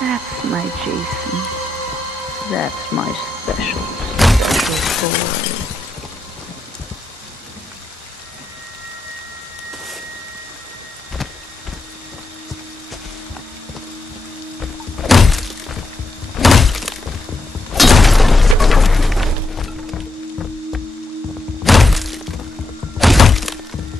That's my Jason. That's my special, special boy.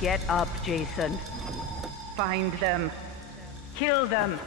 Get up, Jason. Find them. Kill them.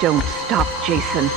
Don't stop, Jason.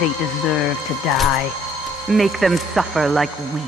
They deserve to die. Make them suffer like we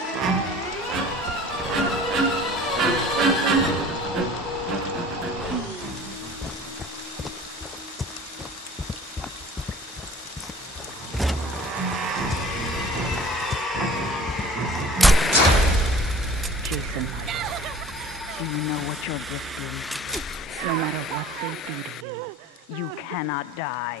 cannot die.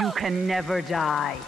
You can never die.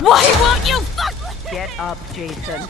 Why won't you fuck with Get up, Jason.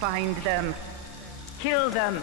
Find them. Kill them.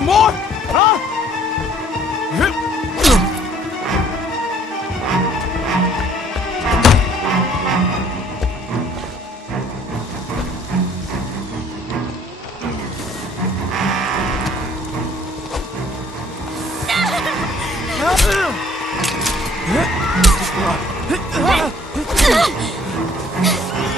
Some more? Huh?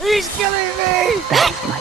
He's killing me!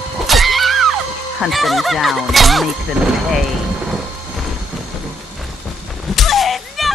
That's my boy. Hunt them down and make them pay. Please, no!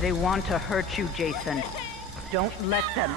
They want to hurt you, Jason. Don't let them.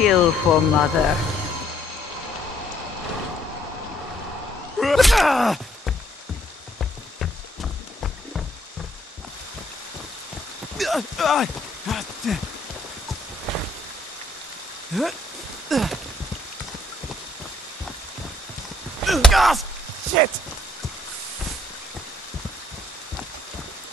Kill for mother. Ah, shit!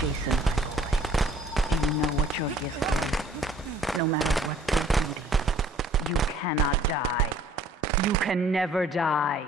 Jason, my boy. Do you know what your gift is? No matter what they do to you, you cannot die. You can never die.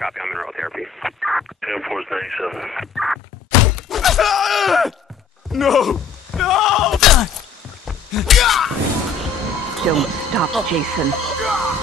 Copy, I'm in neural therapy. Air Force 97. No! No! Don't stop, Jason.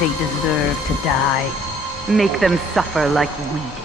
They deserve to die. Make them suffer like we did.